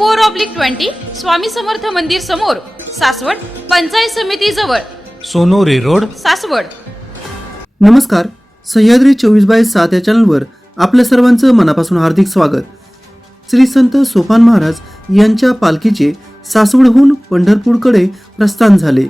four oblique twenty Swami Samarth मंदिर समोर सासवड पंचायत समिती जवळ. सोनोरी रोड. सासवड. नमस्कार सह्याद्री चोवीस बाय सात या चॅनलवर आपल्या सर्वांचं मनापासून हार्दिक स्वागत. श्री संत सोपान महाराज यांच्या पालखीचे सासवडहून पंढरपूरकडे प्रस्थान झाले.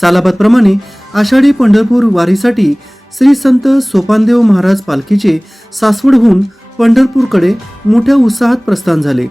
सालाबादप्रमाणे आषाढी पंढरपूर वारीसाठी श्री संत सोपानदेव महाराज पालखीचे सासवडहून पंढरपूरकडे मोठ्या उत्साहात प्रस्थान झाले.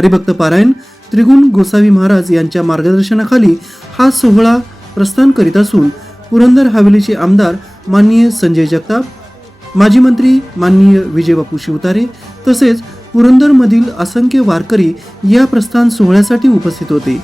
हरिभक्त पारायण त्रिगुण गोसावी महाराज यांच्या मार्गदर्शनाखाली हा सोहळा प्रस्थान करीत असून पुरंदर हवेलीचे आमदार माननीय संजय जगताप माजी मंत्री माननीय विजयबापू शिवतारे तसेच पुरंदरमधील असंख्य वारकरी या प्रस्थान सोहळ्यासाठी उपस्थित होते.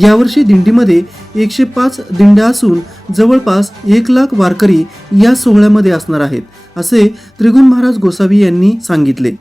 यावर्षी दिंडीमध्ये एकशे पाच दिंड्या असून जवळपास एक लाख वारकरी या सोहळ्यामध्ये असणार आहेत असे त्रिगुण महाराज गोसावी यांनी सांगितले.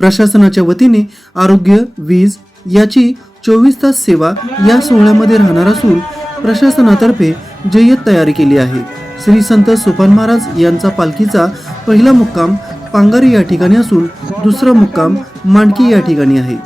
प्रशासनाच्या वतीने आरोग्य वीज याची चोवीस तास सेवा या सोहळ्यामध्ये राहणार असून प्रशासनातर्फे जय्यत तयारी केली आहे. श्री संत सोपान महाराज यांचा पालखीचा पहिला मुक्काम पांगारी या ठिकाणी असून दुसरा मुक्काम मांडकी या ठिकाणी आहे.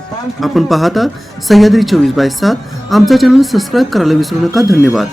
आपण पाहता सह्याद्री चोवीस बाय सात. आमचा चॅनल सबस्क्राईब करायला विसरू नका. धन्यवाद.